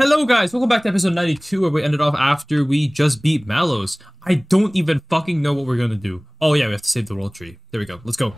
Hello guys, welcome back to episode 92 where we ended off after we just beat Malos. I don't even fucking know what we're gonna do. Oh yeah, we have to save the world tree. There we go, let's go.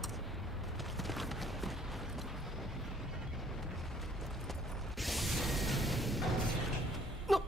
No!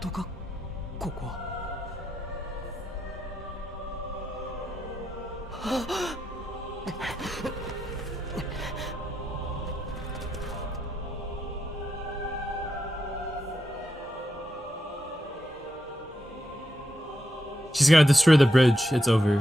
こ She's gonna destroy the bridge. It's over.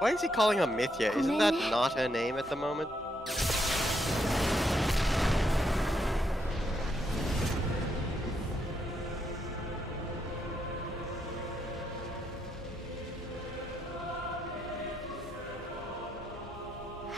Why is he calling her Mythra? Isn't that not her name at the moment?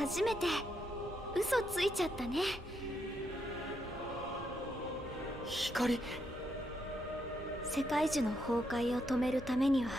初めて。嘘ついちゃったね。光。世界樹の崩壊を止めるためには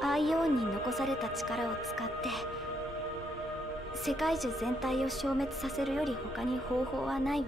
アイオンに残された力を使って世界樹全体を消滅させるより他に方法はないわ。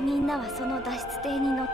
みんなはその脱出艇に乗って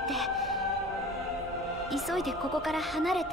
急いでここから離れて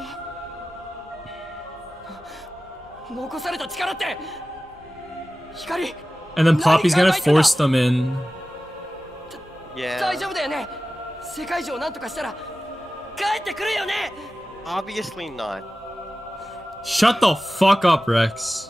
And then Poppi's gonna force them in. Yeah. Obviously not. Shut the fuck up, Rex.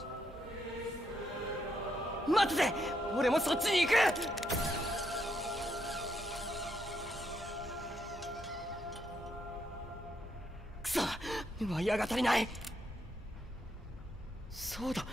そうだ。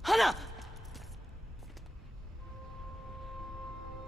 花。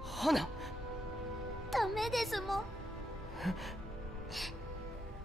花。ダメですもん。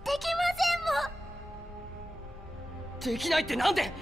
できませんもん。できないってなんで？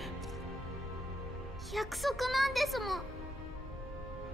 約束なんですもん。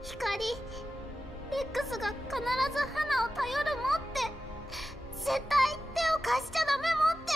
光。レックスが必ず花を頼るもって。絶対手を貸しちゃダメもって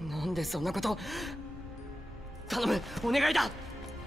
なんでそんなこと頼むお願いだ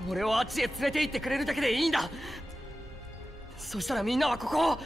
俺をあっちへ連れて行ってくれるだけでいいんだそしたらみんなはここを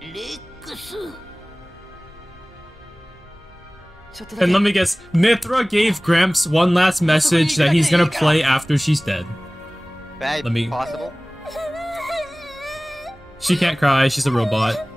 レックス And let me guess, Mythra gave Gramps one last message that he's gonna play after she's dead. Let me... possible? She can't cry, she's a robot.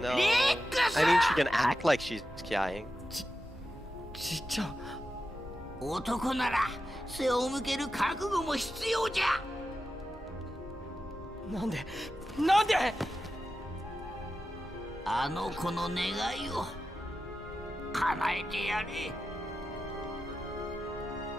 No. I mean, she can act like she's crying. ちっちゃ男なら背を向ける覚悟も必要じゃなんでなんで？あの子の願いを叶えてやれ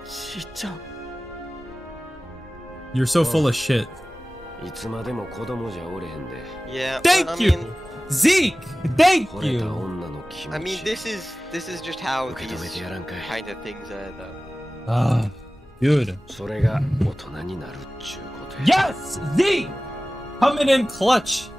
ちっちゃ You're so full of shit. いつまでも子供じゃおれへんで Yeah. Thank I you! mean, Zeke! Thank you! 女の気 I 持 mean, ち this is this is just how 受け止め these てやらんかい kind of things are, though. Ah, dude. それが大人になるっちゅうことや Yes! Zeke! Coming in clutch!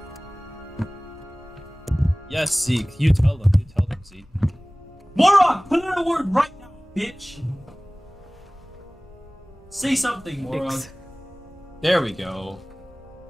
Yes, Zeke. You tell them. You tell them, Zeke. Moron! Put in a word right now, bitch! Say something, moron. Rex. There we go.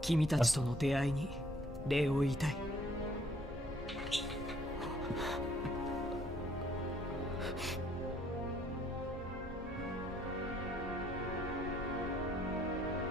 君たちとの出会いに礼を言いたい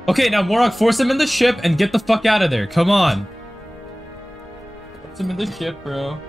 Okay, now Morag, force him in the ship and get the fuck out of there. Come on. Force him in the ship, bro.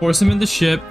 Force him in the ship.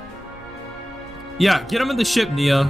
Yeah, get him in the ship, Nia.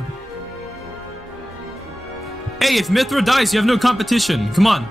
Hey, if Mythra dies, you have no competition. Come on.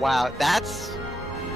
Wow, that's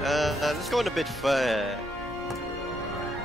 uh, that's going a bit far.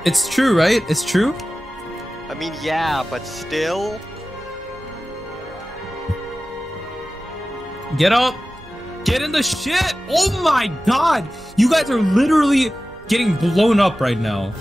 It's true, right? It's true? I mean, yeah, but still. Get up! Get in the shit! Oh my god! You guys are literally getting blown up right now.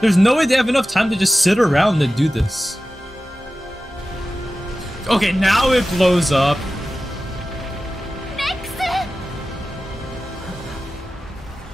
There's no way they have enough time to just sit around and do this. Okay, now it blows up.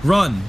Run.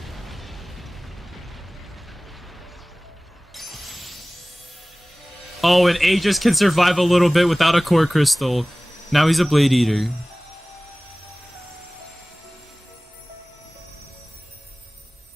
Oh, and Aegis can survive a little bit without a core crystal. Now he's a Blade Eater.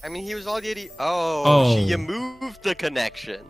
I mean, he was already- Oh, oh. she oh. moved the connection.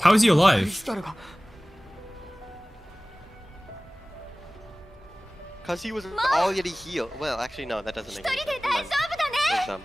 How is he alive? Because he was already healed. Well, actually, no, that doesn't make sense.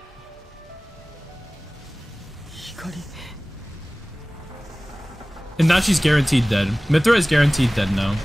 And now she's guaranteed dead. Mythra is guaranteed dead now.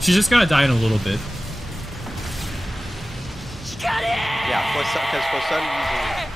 She's just gonna die in a little bit. yeah, for some, because for some reason,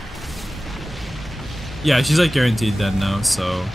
Yeah, she's like guaranteed dead now, so.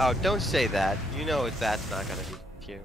oh, don't say that. You know that's not gonna be cute.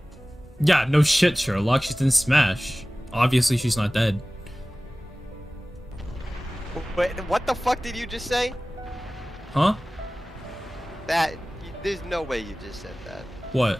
Yeah, no shit, Sherlock. She's in Smash. Obviously, she's not dead. Wait, what the fuck did you just say? Huh? That there's no way you just said that. What?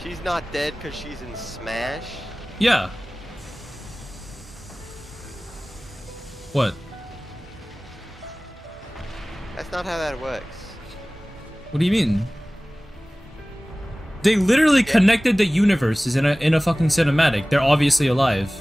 She's not dead because she's in Smash. Yeah. What? That's not how that works. What do you mean? They literally connected the universes in a in a fucking cinematic. They're obviously alive.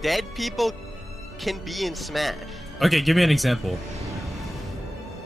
Dead people can be in Smash. Okay, give me an example.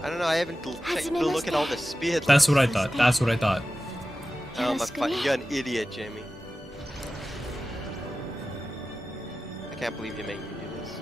I don't know. I haven't l- taken a look at all the speed. That's what I thought. That's what I thought. Oh my fuck! You're an idiot, Jamie. I can't believe you make me do this.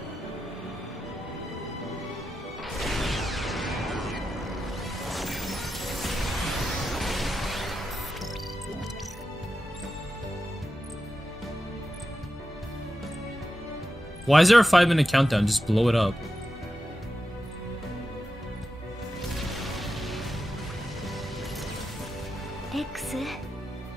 Why is there a five minute countdown? Just blow it up.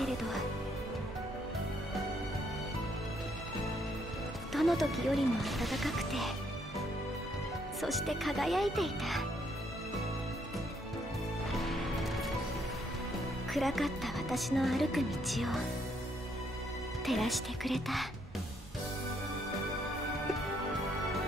けれどどの時よりも暖かくてそして輝いていた暗かった私の歩く道を照らしてくれた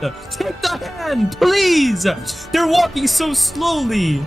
Take the hand, please! They're walking so slowly!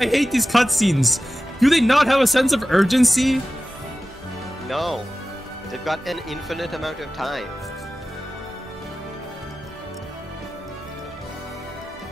I hate these cutscenes. Do they not have a sense of urgency? No, they've got an infinite amount of time.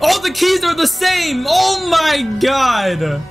All the keys are the same! Oh my god!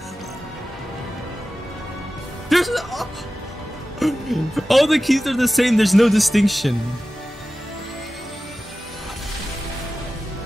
There's All the keys are the same, there's no distinction.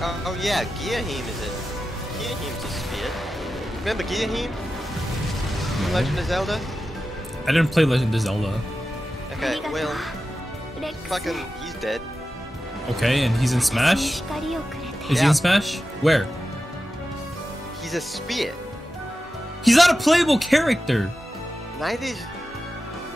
Oh, oh yeah, Ghirahim is in. Ghirahim's a spear. Remember Gearheim? from Legend of Zelda? I didn't play Legend of Zelda. Okay, well, fucking, he's dead. Okay, and he's in Smash? Is yeah. he in Smash? Where? He's a spirit. He's not a playable character! Neither is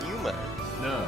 Pneuma. No.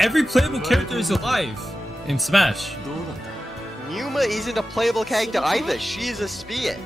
Every playable character is alive in Smash. Pneuma isn't a playable character either. She is a spirit.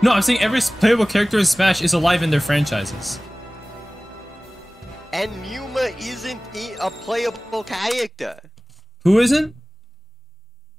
No, I'm saying every playable character in Smash is alive in their franchises. And Pneuma isn't a playable character. Who isn't?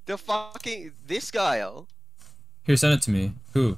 The fucking this guy. Oh. Here, send it to me. Who?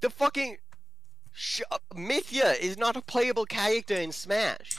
The fucking Sh- Mythra is not a playable character in Smash.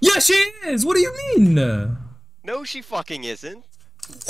Yeah, she is. What do you mean? No, she fucking isn't.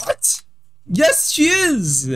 What? Yes, she is.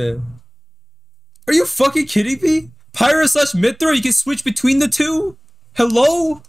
Are you fucking kidding me? Pyra slash Mythra, you can switch between the two? Hello?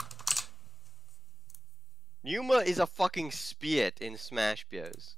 Pneuma is a fucking spear in Smash Bros.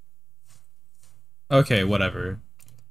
Okay, whatever.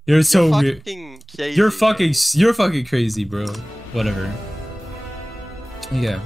You're so You're weird. fucking crazy. You're fucking you're fucking crazy, bro. Whatever. Yeah.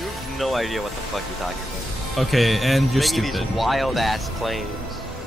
You have no idea what the fuck you're talking about. Okay, and you're Making stupid. these wild ass claims.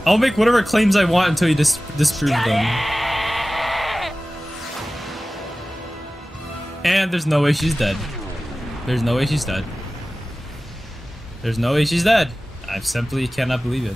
I'll make whatever claims I want until you dis disprove them. And there's no way she's dead. There's no way she's dead. There's no way she's dead. I simply cannot believe it.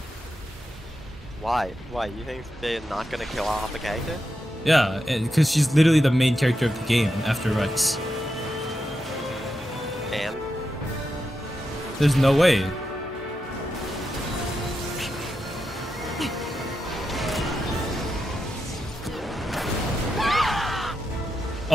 Why? Why? You think they're not gonna kill off a character? Yeah, eh, because she's literally the main character of the game after Rex. And There's no way.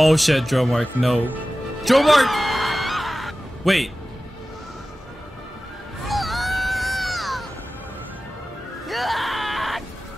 Oh shit, Dromarch, no. Dromarch! Wait.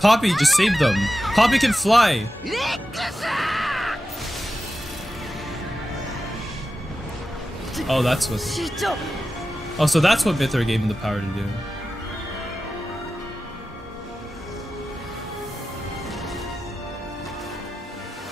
Poppi just save them. Poppi can fly. Oh, that's what... Oh, so that's what Mythra gave him the power to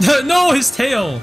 do. no, his tail!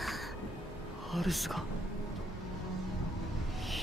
雲海がアルスが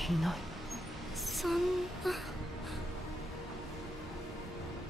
いないそんな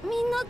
みんな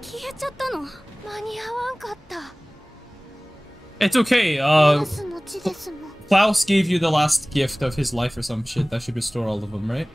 消えちゃったの間に合わんかった It's okay. Uh, Klaus gave you the last gift of his life or some shit. That should restore all of them, right?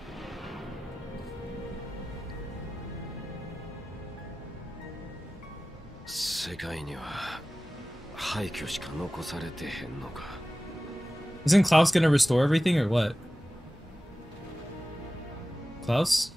世界には廃墟しか残されてへんのか Isn't Klaus gonna restore everything or what? Klaus?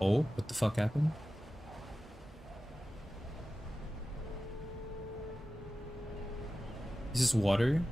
Oh, what the fuck happened? Is this water?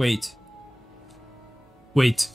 Wait. Wait.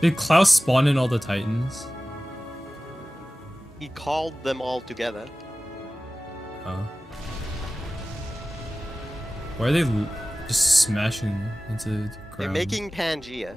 Did Klaus spawn in all the titans? he called them all together. Oh. Why are they just smashing into the ground? They're making Pangea.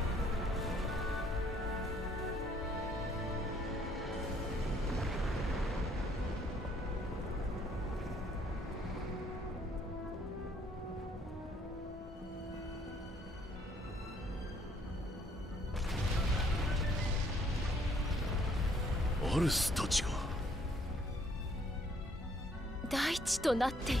なっていく。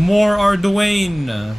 More Arduane!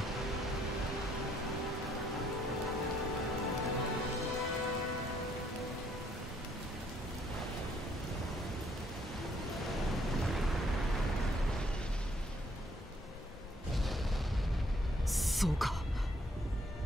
そうか。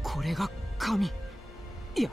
これが神。いや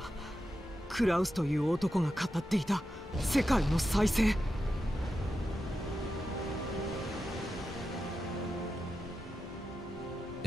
クラウスという男が語っていた世界の再生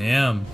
Damn.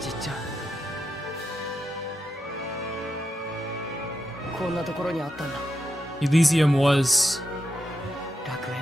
じっちゃんこんなところにあったんだ Elysium was. 楽園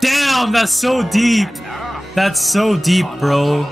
Damn, that's so deep! な That's so deep, bro.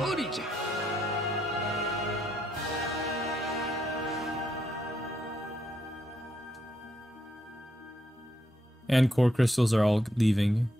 And core crystals are all leaving.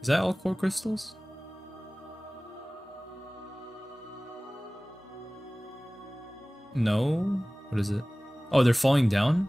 Is that all core crystals? No? What is it? Oh, they're falling down?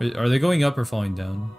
Are are they going up or falling down?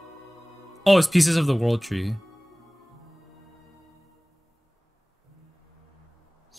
Oh, it's pieces of the world tree.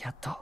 やっと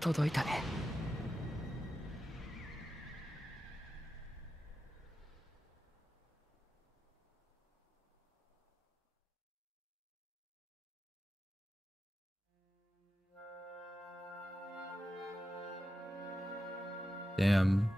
届いたね Damn.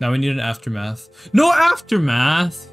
Now we need an aftermath. No aftermath!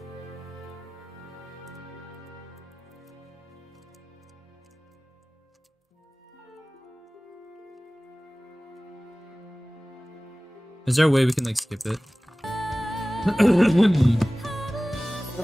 Is there a way we can like skip it? Welcome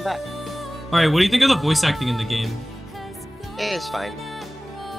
back. Alright, what do you think of the voice acting in the game? Eh, it's fine.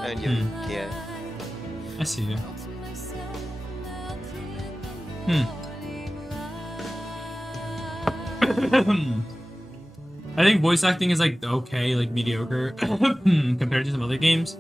I don't Hmm. care. I see you. Hmm. I think voice acting is like okay, like mediocre compared to some other games.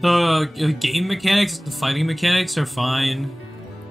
The uh, game mechanics, the fighting mechanics are fine.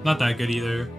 Not that good either.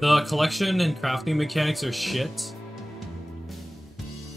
The collection and crafting mechanics are shit.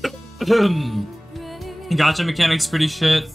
Gacha mechanics pretty shit.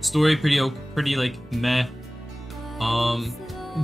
Story pretty pretty like meh. Um,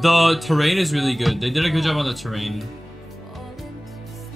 the terrain is really good. They did a good job on the terrain.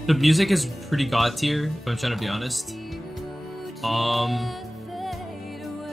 The music is pretty god tier, if I'm trying to be honest. Um,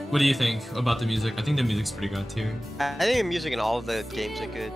what do you think about the music? I think the music's pretty god tier. I think the music in all of the games are good.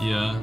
Yeah.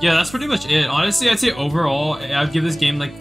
Yeah, that's pretty much it. Honestly, I'd say overall, I'd give this game like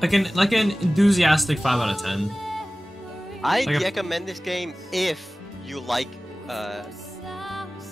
like an like an enthusiastic five out of ten. I Like a- recommend this game if you like uh,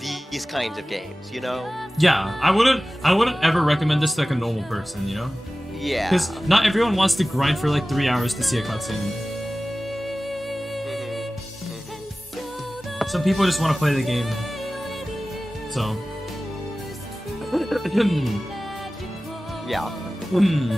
these kinds of games, you know? Yeah, I wouldn't I wouldn't ever recommend this to like a normal person, you know? Yeah. Because not everyone wants to grind for like three hours to see a cutscene. Mhm. Some people just want to play the game. So. Hmm. Yeah, Hmm.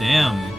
Damn.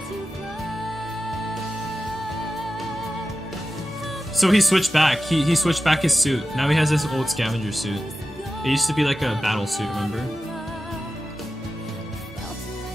So he switched back. He he switched back his suit. Now he has this old scavenger suit. It used to be like a battle suit, remember?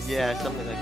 Yeah, something like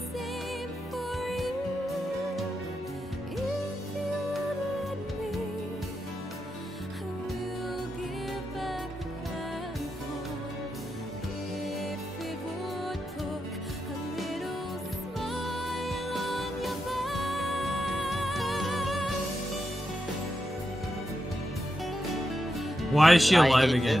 Why is she alive again?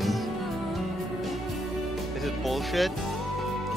This. Is bullshit.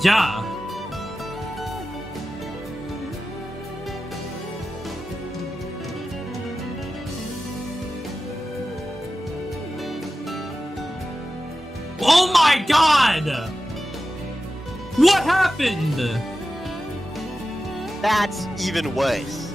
Yeah. Oh my god! What happened? That's even worse.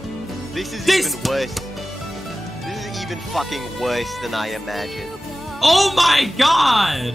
This is This- even worse. This is even fucking worse than I imagined. Oh my god!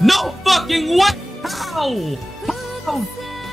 No fucking way! How? How?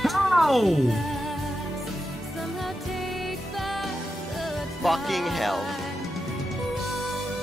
How? Fucking hell.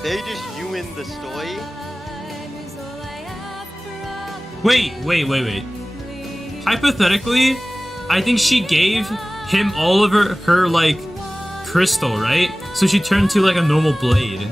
They just ruined the story. Wait, wait, wait, wait. Hypothetically, I think she gave him all of her, her like crystal, right? So she turned to like a normal blade.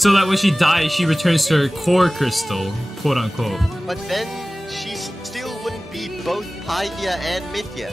So that when she dies, she returns to her core crystal, quote unquote. But then she still wouldn't be both Pyra and Mythra.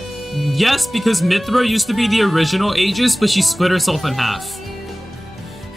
Yes, because Mythra used to be the original Aegis, but she split herself in half.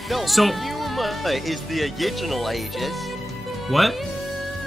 No, So- Pneuma is the original Aegis. What?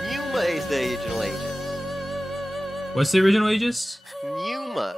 Pneuma is the original Aegis. What's the original Aegis? Pneuma.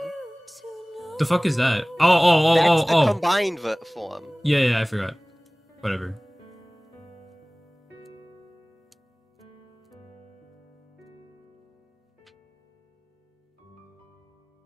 The fuck is that? Oh, oh, oh, That's oh, the oh. combined form. Yeah, yeah, I forgot. Whatever.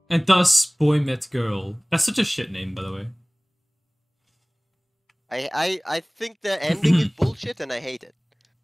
And thus, boy met girl. That's such a shit name, by the way. I, I, I think the ending is bullshit and I hate it.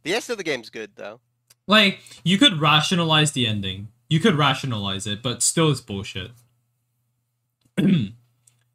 The rest of the game's good though. Like, you could rationalize the ending. You could rationalize it, but still it's bullshit.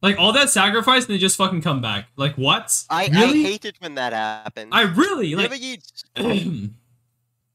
like, all that sacrifice and they just fucking come back. Like, what? I, really? I hate it when that happens. I really, you like... ever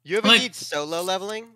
you ever like- need solo leveling?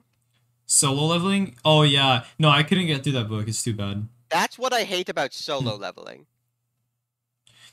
Solo leveling? Oh, yeah. No, I couldn't get through that book. It's too bad. That's what I hate about solo Hmm. leveling.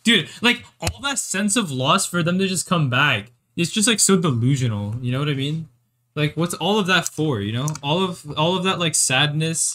Dude, like all that sense of loss for them to just come back, it's just like so delusional. You know what I mean? Like, what's all of that for? You know, all of all of that like sadness,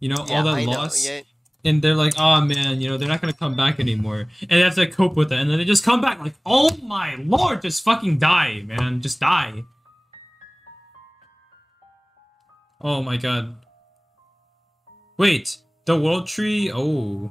you know, all that I know, loss, yeah. and they're like, oh man, you know, they're not gonna come back anymore, and they have to cope with it, and then they just come back like, oh my lord, just fucking die, man, just die. Oh my god. Wait, the world tree. Oh.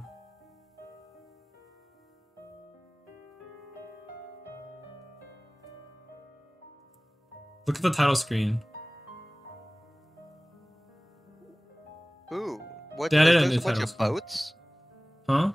Look at the title screen. Ooh, what? They are added a those a bunch of screen. boats? Huh?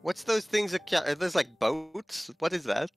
What's those things that are those like boats? What is that?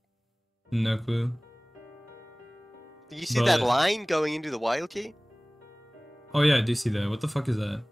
No clue. Do you see that line going into the wild key? Oh yeah, I do see that. What the fuck is that?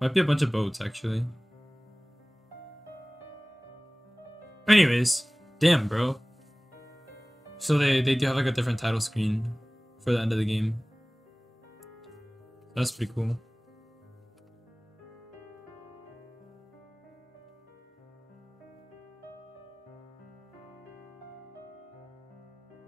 Might be a bunch of boats, actually. Anyways, damn, bro. So they they do have like a different title screen for the end of the game. That's pretty cool.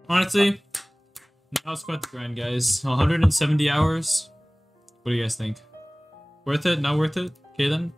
Honestly, now it's quite the grind, guys. 170 hours. What do you guys think? Worth it? Not worth it? Okay then.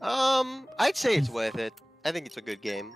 Um, I'd say it's worth it. I think it's a good game.